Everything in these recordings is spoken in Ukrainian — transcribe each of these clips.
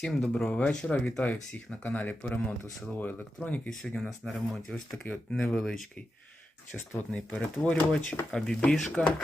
Всім доброго вечора. Вітаю всіх на каналі по ремонту силової електроніки. Сьогодні у нас на ремонті ось такий от невеличкий частотний перетворювач, абібішка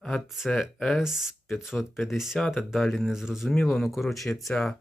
ACS 550. Далі не зрозуміло. Ну, коротше, ця,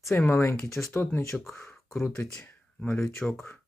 цей маленький частотничок крутить малючок,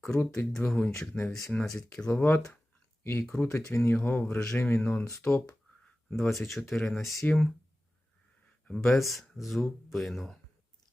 крутить двигунчик на 18 кВт. І крутить він його в режимі нон-стоп 24 на 7 без зупину.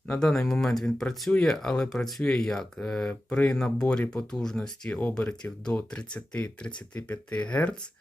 На даний момент він працює, але працює як? Е, При наборі потужності обертів до 30-35 Гц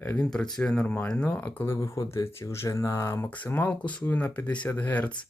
е, він працює нормально, а коли виходить вже на максималку свою на 50 Гц,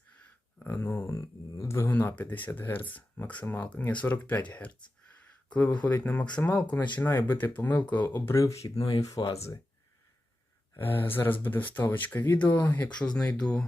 е, ну, двигуна 50 Гц максималка, ні, 45 Гц. Коли виходить на максималку, починає бити помилку обрив вхідної фази. Зараз буде вставочка відео, якщо знайду.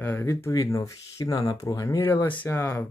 Е, Відповідно, вхідна напруга мірялася,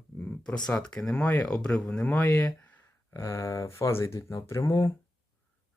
просадки немає, обриву немає, е, фази йдуть напряму.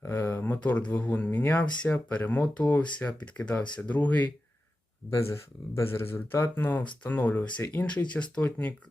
Е, Мотор двигун мінявся, перемотувався, підкидався другий. Без, безрезультатно встановлювався інший частотник.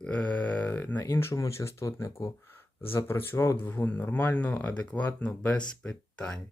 На іншому частотнику запрацював двигун нормально, адекватно, без питань.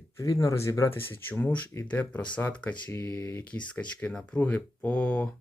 Відповідно, розібратися, чому ж іде просадка чи якісь скачки напруги по,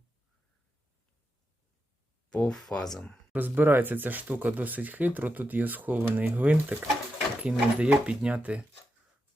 по фазам. Розбирається ця штука досить хитро. Тут є схований гвинтик, який не дає підняти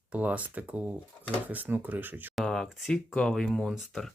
пластикову захисну кришечку. Так, цікавий монстр.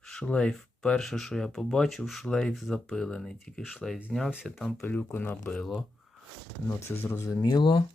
Шлейф. Перше, що я побачив, шлейф запилений. Тільки шлейф знявся, там пилюку набило. Ну, це зрозуміло.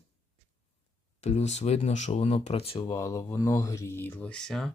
Плюс видно, що воно працювало, воно грілося.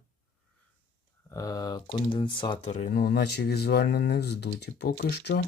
Е, конденсатори, ну, наче візуально не вздуті поки що.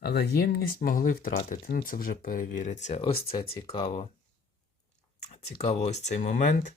Але ємність могли втратити. Ну, це вже перевіриться. Ось це цікаво. Цікаво ось цей момент.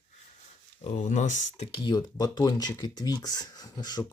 У нас такі от батончики Twix, що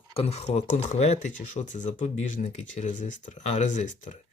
конхвети, чи що це, запобіжники, чи резистори. А, резистори.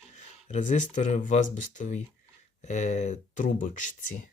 Резистори в азбестовій е, трубочці.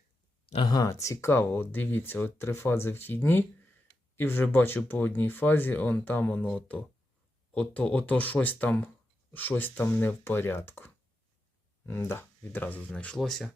Ага, цікаво. От дивіться, от три фази вхідні. І вже бачу по одній фазі, он там воно ото. Ото, ото щось там, щось там не в порядку. Да, відразу знайшлося.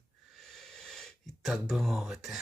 І так би мовити.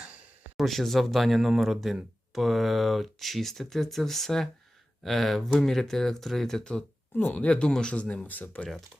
Коротше, завдання номер один почистити це все, е, виміряти електроліти, то ну, я думаю, що з ними все в порядку.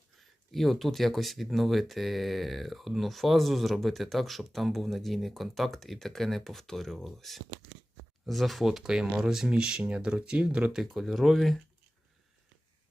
І отут якось відновити одну фазу, зробити так, щоб там був надійний контакт і таке не повторювалося. Зафоткаємо розміщення дротів, дроти кольорові,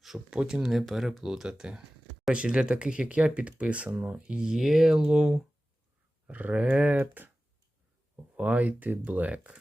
щоб потім не переплутати. До речі, для таких, як я, підписано Yellow, Red, White і Black,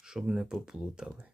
щоб не поплутали.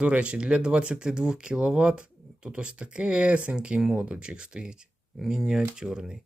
До речі, для 22 кВт тут ось такесенький модульчик стоїть. Мініатюрний.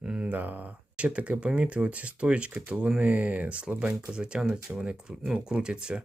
Да. Ще таке помітив, оці стоїчки, то вони слабенько затягнуться, вони ну, крутяться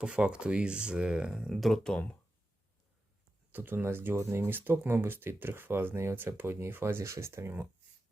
по факту із е, дротом. Тут у нас діодний місток, мабуть, стоїть трьохфазний, і оце по одній фазі щось там йому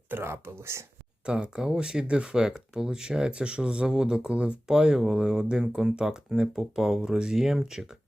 трапилось. Так, а ось і дефект. Получається, що з заводу, коли впаювали, один контакт не попав в роз'ємчик.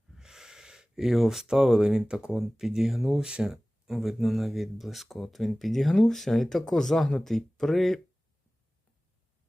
І його вставили, він так он підігнувся. Видно на відблиску. От він підігнувся і тако загнутий при.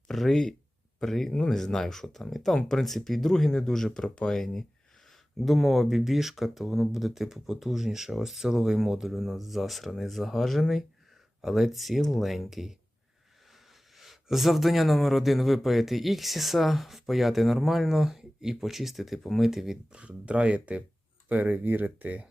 При. При. Ну, не знаю, що там. І там, в принципі, і другі не дуже припаяні. Думав, бібішка, то воно буде типу потужніше. Ось силовий модуль у нас засраний, загажений, але ціленький. Завдання номер один випаяти іксіса, впаяти нормально і почистити, помити, віддраїти, перевірити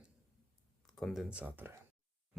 конденсатори.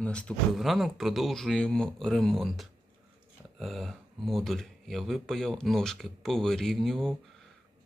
Наступив ранок, продовжуємо ремонт. Е, модуль я випаяв, ножки повирівнював,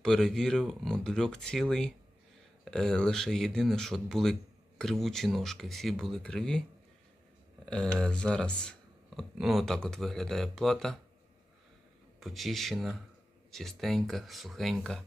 перевірив, модульок цілий. Е, лише єдине, що були кривучі ножки, всі були криві. Е, зараз от, ну, отак от виглядає плата. Почищена, чистенька, сухенька,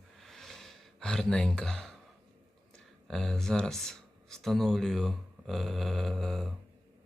гарненька. Зараз встановлюю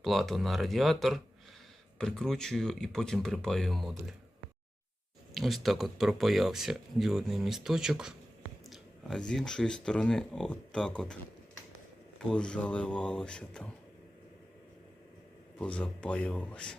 плату на радіатор, прикручую і потім припаюю модуль. Ось так от пропаявся діодний місточок. А з іншої сторони отак от позаливалося там. Позапаювалося.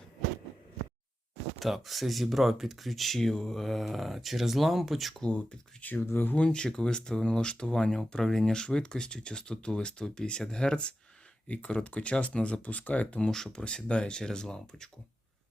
Так, все зібрав, підключив е, через лампочку, підключив двигунчик, виставив налаштування управління швидкістю, частоту виставив 50 Гц і короткочасно запускаю, тому що просідає через лампочку.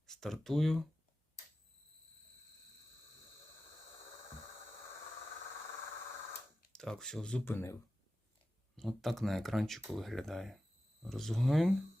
Стартую. Так, все, зупинив. От так на екранчику виглядає. Розгон.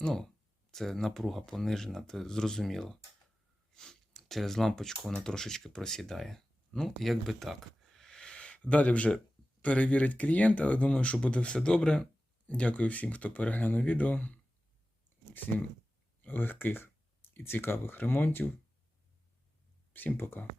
Ну, це напруга понижена, то зрозуміло. Через лампочку вона трошечки просідає. Ну, як би так. Далі вже перевірить клієнт, але думаю, що буде все добре. Дякую всім, хто переглянув відео. Всім легких і цікавих ремонтів. Всім пока.